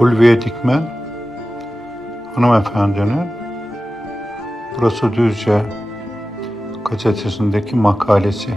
Ulviye Dikmen hanımefendinin burası Düzce gazetesindeki makalesi.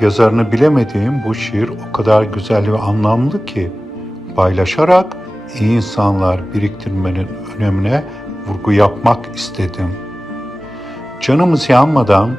Yazarını bilemediğim bu şiir o kadar güzel ve anlamlı ki paylaşarak iyi insanlar biriktirmenin önemine vurgu yapmak istedim. Canımız yanmadan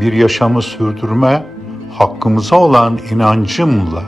bir yaşamı sürdürme hakkımıza olan inancımla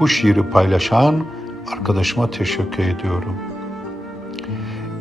bu şiiri paylaşan arkadaşıma teşekkür ediyorum.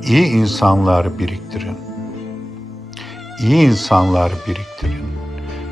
İyi insanlar biriktirin. İyi insanlar biriktirin.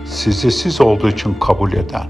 Sizi siz olduğu için kabul eden,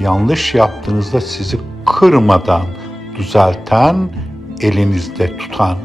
yanlış yaptığınızda sizi kırmadan düzelten, elinizde tutan,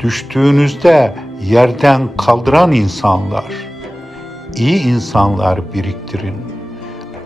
düştüğünüzde yerden kaldıran insanlar, iyi insanlar biriktirin.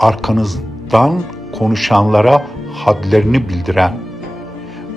Arkanızdan konuşanlara hadlerini bildiren,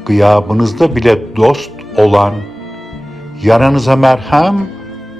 gıyabınızda bile dost olan, yaranıza merhem,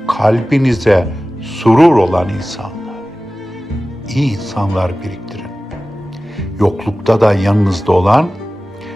kalbinize surur olan insanlar. İyi insanlar biriktirin. Yoklukta da yanınızda olan,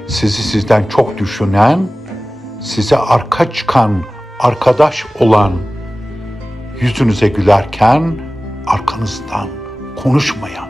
sizi sizden çok düşünen, size arka çıkan, arkadaş olan, yüzünüze gülerken arkanızdan konuşmayan,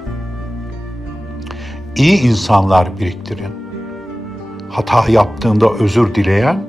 iyi insanlar biriktirin. Hata yaptığında özür dileyen,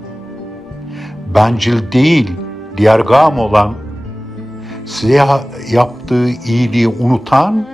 bencil değil, diyargam olan, size yaptığı iyiliği unutan,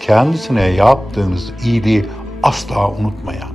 kendisine yaptığınız iyiliği asla unutmayan,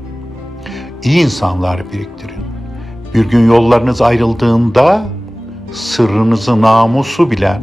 iyi insanlar biriktirin. Bir gün yollarınız ayrıldığında sırrınızı namusu bilen,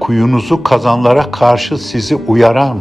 kuyunuzu kazanlara karşı sizi uyaran,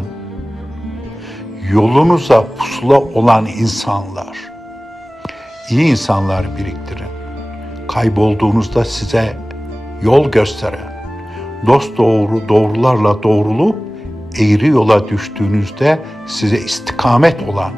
yolunuza pusula olan insanlar, iyi insanlar biriktirin. Kaybolduğunuzda size yol gösteren, dost doğru doğrularla doğrulup eğri yola düştüğünüzde size istikamet olan,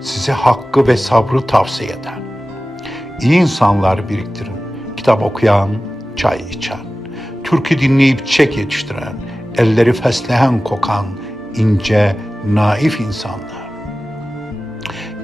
size hakkı ve sabrı tavsiye eden, iyi insanlar biriktirin. Kitap okuyan, çay içen, türkü dinleyip çek yetiştiren, elleri fesleğen kokan, ince, naif insanlar.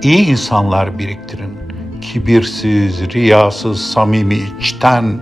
İyi insanlar biriktirin. Kibirsiz, riyasız, samimi, içten,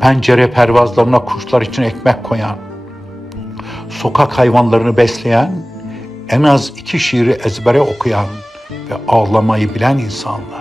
pencere pervazlarına kuşlar için ekmek koyan, sokak hayvanlarını besleyen, en az iki şiiri ezbere okuyan ve ağlamayı bilen insanlar.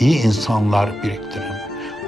İyi insanlar biriktirin.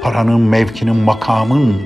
Paranın, mevkinin, makamın,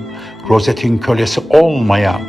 rozetin kölesi olmayan,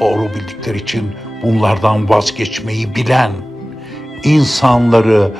doğru bildikleri için bunlardan vazgeçmeyi bilen, insanları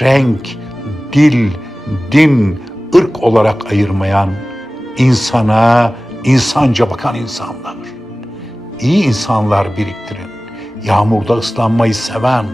renk, dil, din, ırk olarak ayırmayan, insana insanca bakan insanlar. İyi insanlar biriktirin. Yağmurda ıslanmayı seven,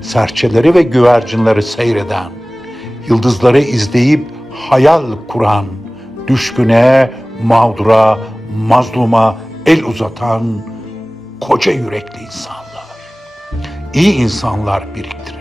serçeleri ve güvercinleri seyreden, yıldızları izleyip hayal kuran, düşküne, mağdura, mazluma el uzatan koca yürekli insanlar. İyi insanlar biriktirin.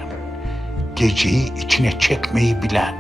Geceyi içine çekmeyi bilen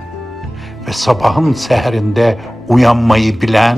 ve sabahın seherinde uyanmayı bilen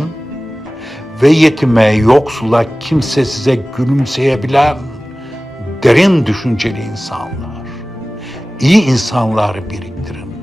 ve yetime, yoksula, kimsesize gülümseyebilen derin düşünceli insanlar. İyi insanlar biriktirin.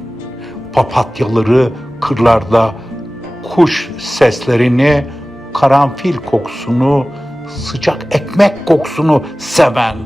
Papatyaları kırlarda kuş seslerini, karanfil kokusunu, sıcak ekmek kokusunu seven,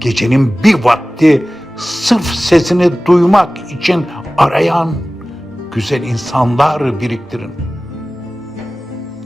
gecenin bir vakti sırf sesini duymak için arayan güzel insanlar biriktirin.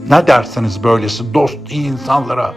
Ne dersiniz böylesi dost iyi insanlara?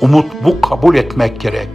Umut bu kabul etmek gerek.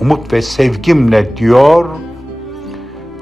Umut ve sevgimle diyor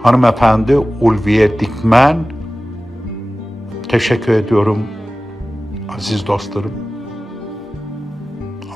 hanımefendi Ulviye Dikmen. Teşekkür ediyorum aziz dostlarım.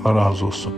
Allah razı olsun.